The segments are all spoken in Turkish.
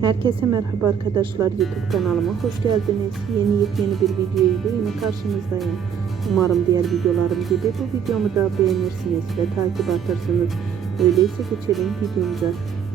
Herkese merhaba arkadaşlar YouTube kanalıma hoş geldiniz. Yeni yepyeni bir video ile yine karşınızdayım. Umarım diğer videolarım gibi bu videomu da beğenirsiniz ve takip atarsınız. Öyleyse geçelim videomuza.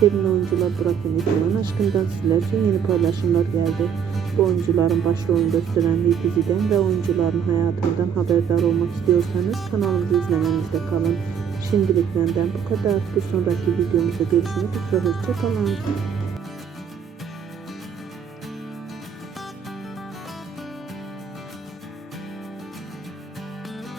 Sevgili oyuncular Burak ve Nişan'ın aşkından sizler için yeni paylaşımlar geldi. Bu oyuncuların başrolünü gösteren bir diziden ve oyuncuların hayatından haberdar olmak istiyorsanız kanalımızı izlemenizde kalın. Şimdilik benden bu kadar. Bir sonraki videomuzda görüşmek üzere. Hoşçakalın.